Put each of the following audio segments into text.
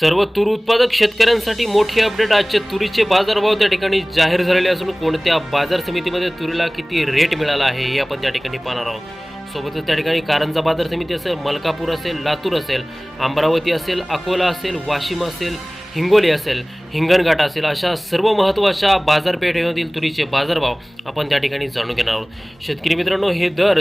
सर्व तूर उत्पादक शेतकऱ्यांसाठी मोठी अपडेट आजचे तुरीचे बाजारभाव त्या ठिकाणी जाहीर झालेले असून कोणत्या बाजार समितीमध्ये तुरीला किती रेट मिळाला आहे हे आपण त्या ठिकाणी पाहणार आहोत. सोबतच त्या ठिकाणी कारंजा बाजार समिती असेल मलकापूर असेल लातूर असेल अमरावती असेल अकोला असेल वाशिम असेल हिंगोली असेल हिंगणघाट असेल अशा सर्व महत्त्वाच्या बाजारपेठेमधील तुरीचे बाजारभाव आपण त्या ठिकाणी जाणून घेणार आहोत. शेतकरी मित्रांनो हे दर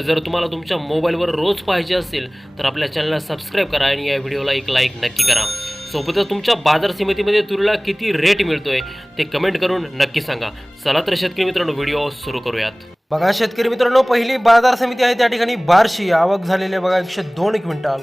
जर तुम्हाला तुमच्या मोबाईलवर रोज पाहिजे असेल तर आपल्या चॅनलला सबस्क्राईब करा आणि या व्हिडिओला एक लाईक नक्की करा. सोबतच तुमच्या बाजार समितीमध्ये तुरीला किती रेट मिळतोय ते कमेंट करून नक्की सांगा. चला तर शेतकरी मित्रांनो व्हिडिओ सुरू करूयात. बघा शेतकरी मित्रांनो पहिली बाजार समिती आहे त्या ठिकाणी बारशी. आवक झालेली आहे बघा एकशे दोन क्विंटल.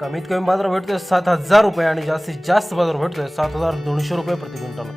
कमीत कमी बाजार भेटतोय सात हजार रुपये आणि जास्तीत जास्त बाजार भेटतोय सात हजार दोनशे रुपये प्रति क्विंटल.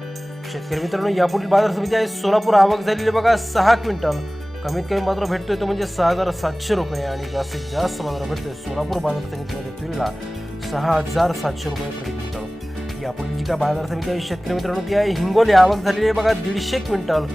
शेतकरी मित्रांनो यापुढील बाजार समिती आहे सोलापूर. आवक झालेली बघा सहा क्विंटल. कमीत कमी बाजार भेटतोय तो म्हणजे सहा हजार सातशे रुपये आणि जास्तीत जास्त बाजार भेटतोय सोलापूर बाजार समितीमध्ये तुरीला. सहा हजार सातशे रुपये प्रति क्विंटल. यापुढील जी काय बाजार समिती आहे शेतकरी मित्रांनो ती आहे हिंगोली. आवक झालेली आहे बघा दीडशे क्विंटल.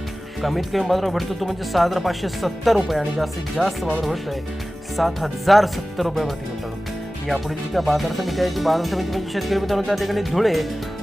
कमीत कमी बाजार भेटतो तो म्हणजे सहा हजार पाचशे सत्तर रुपये आणि जास्तीत जास्त बाजार भेटतोय सात हजार सत्तर रुपये प्रति क्विंटल. यापुढील जी काय बाजार समिती आहे ती बाजार समिती म्हणजे शेतकरी मित्रांनो त्या ठिकाणी धुळे.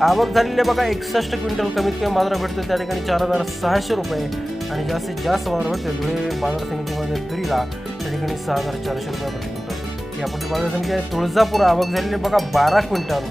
आवक झालेली आहे बघा एकसष्ट क्विंटल कमीत कमी बाजार भेटतो त्या ठिकाणी चार हजार सहाशे रुपये आणि जास्तीत जास्त बाजार भेटतो धुळे बाजार समितीमध्ये धुरीला त्या ठिकाणी सहा हजार चारशे रुपये प्रति क्विंटल. यापुढे बाजार समिती आहे तुळजापूर आवक झालेली बघा बारा क्विंटल.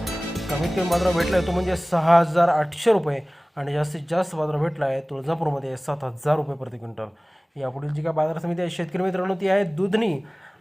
कमीत कमी बाजार भेटला आहे तो म्हणजे सहा हजार आठशे रुपये. आणि जास्तीत जास्त बाजार भेटला आहे तुळजापूरमध्ये सात हजार रुपये प्रति क्विंटल. यापुढील जी काय बाजार समिती आहे शेतकरी मित्रांनो ती आहे दुधनी.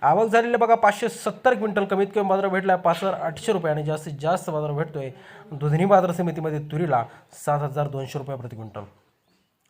आवक झालेली बघा पाचशे सत्तर क्विंटल. कमीत कमी बाजार भेटला आहे पाच हजार आठशे रुपये. आणि जास्तीत जास्त बाजार भेटतोय दुधनी बाजार समितीमध्ये तुरीला सात हजार दोनशे रुपये प्रति क्विंटल.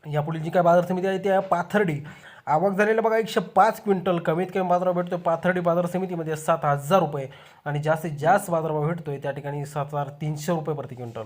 यापुढील जी काय बाजार समिती आहे ती आहे पाथर्डी. आवक झालेलं बघा एकशे पाच क्विंटल. कमीत कमी बाजारभाव भेटतो पाथर्डी बाजार समितीमध्ये सात हजार रुपये आणि जास्तीत जास्त बाजारभाव भेटतोय त्या ठिकाणी सात हजार तीनशे रुपये प्रति क्विंटल.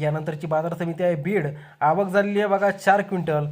यानंतरची बाजार समिती आहे बीड. आवक झालेली आहे बघा चार क्विंटल.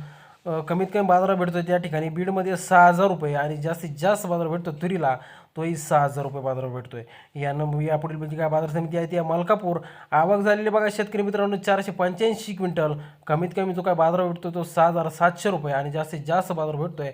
कमीत कमी बाजार भेटतो त्या ठिकाणी बीडमध्ये सहा हजार रुपये आणि जास्तीत जास्त बाजार भेटतो तुरीला तोही सहा हजार रुपये बाजार भेटतोय. यानं यापुढील म्हणजे काय बाजार समिती आहे ती आहे मलकापूर. आवक झालेली बघा शेतकरी मित्रांनो चारशे पंच्याऐंशी क्विंटल. कमीत कमी जो काय बाजार भेटतो तो सहा हजार सातशे रुपये आणि जास्तीत जास्त बाजार भेटतोय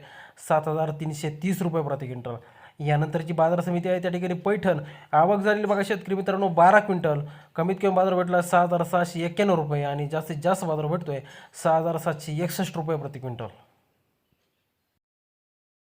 सात हजार तीनशे तीस रुपये प्रति क्विंटल. यानंतरची बाजार समिती आहे त्या ठिकाणी पैठण. आवक झालेली बघा शेतकरी मित्रांनो बारा क्विंटल. कमीत कमी बाजार भेटला सहा हजार सहाशे एक्क्याण्णव रुपये आणि जास्तीत जास्त बाजार भेटतोय सहा हजार सातशे एकसष्ट रुपये प्रति क्विंटल.